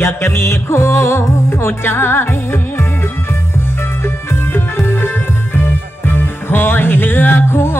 อยากจะมีคู่ใจคอยเหลือคู่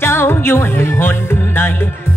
เจ้าอยู่แห่งหนใด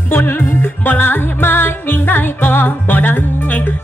บุญบ่หลายไม้ยิ่งได้ก็บ่ได้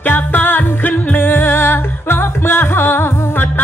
จากบ้านขึ้นเรือลบเมื่อหอดไต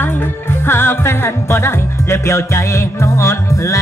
หาแฟนบ่ได้เลยเปลี่ยวใจนอนแล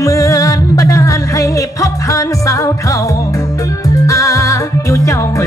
เหมือนบดาลให้พบผ่านสาวเท่า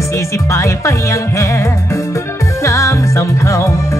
สี่สิบปลายไปยังแหงามสำเทา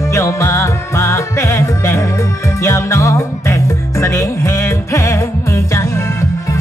เยี่ยวมาปากแดงแดงยามน้องแต่งเสน่ห์แหงแทงใจ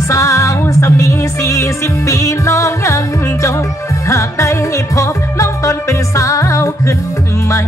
สาวสำนีสี่สิบปีน้องยังจบ หากได้พบน้องตอนเป็นสาวขึ้นใหม่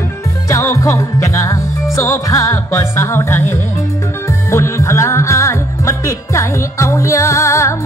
เจ้าคงจะงามโซภากว่าสาวใดบุญพลาอายมันปิดใจเอายาม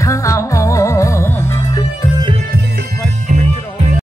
เท่า